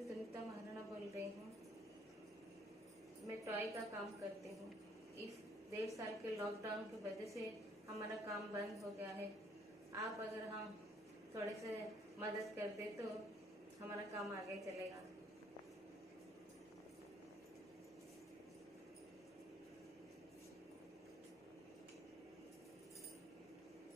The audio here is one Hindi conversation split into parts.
गीता महाराणा बोल रही हूँ। मैं टॉय का काम करती हूँ। इस डेढ़ साल के लॉकडाउन की वजह से हमारा काम बंद हो गया है। आप अगर हम थोड़े से मदद कर दे तो हमारा काम आगे चलेगा।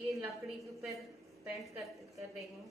ये लकड़ी के ऊपर पेंट कर कर रही हूँ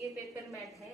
ये पेपर मैट है।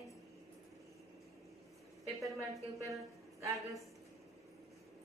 पेपर मैट के ऊपर कागज़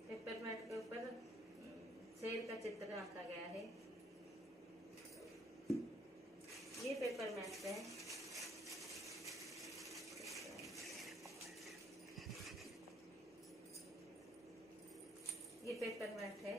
पेपर मैट के ऊपर शेर का चित्र आंका गया है। ये पेपर मैट है। ये पेपर मैट है।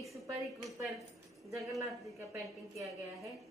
इस ऊपर एक ऊपर जगन्नाथ जी का पेंटिंग किया गया है।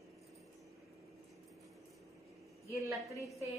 ये लकड़ी से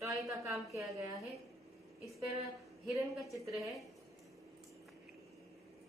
टॉय का काम किया गया है। इस पर हिरन का चित्र है।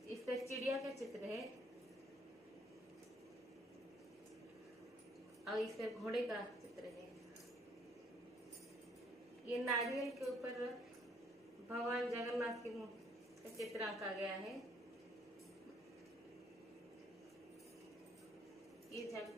इस पर चिड़िया का चित्र है। और इस पर घोड़े का चित्र है। ये नारियल के ऊपर भगवान जगन्नाथ की चित्र आंका गया है। ये जग,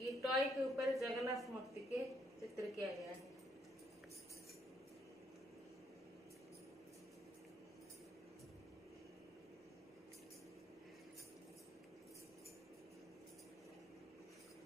ये टॉय के ऊपर जगन्नाथ मूर्ति के चित्र किया गया है।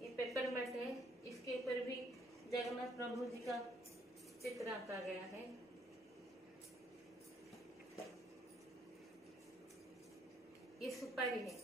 ये पेपर मैट है। इसके ऊपर भी जगन्नाथ प्रभु जी का चित्र आंका गया है। ये सुपारी है।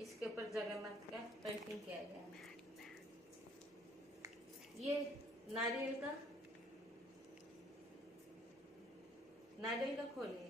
इसके ऊपर जगन्नाथ का पेंटिंग किया गया है। ये नारियल का नारियल का खोल है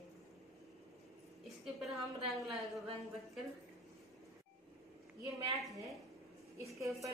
इसके ऊपर हम रंग रंग रखकर, ये मैट है, इसके ऊपर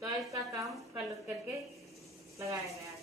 टॉयज का काम कलर करके लगाया गया है।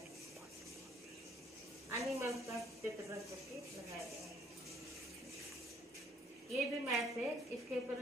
एनिमल्स का चित्र रंग करके लगाया गया है। ये भी मैट है, इसके ऊपर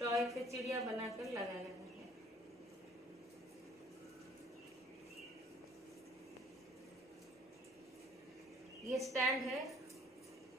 टॉय से चिड़िया बनाकर लगाया गया है। ये स्टैंड है।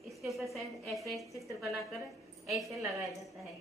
इसके ऊपर से ऐसे चित्र बनाकर ऐसे लगाया जाता है।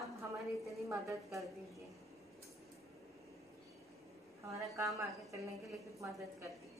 आप हमारी इतनी मदद कर दीजिए। हमारा काम आगे चलने के लिए कुछ मदद कर दीजिए।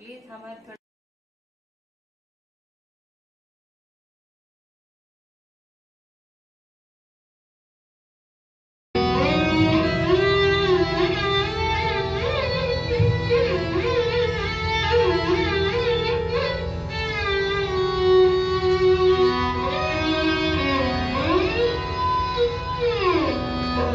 प्लीज़ हमारे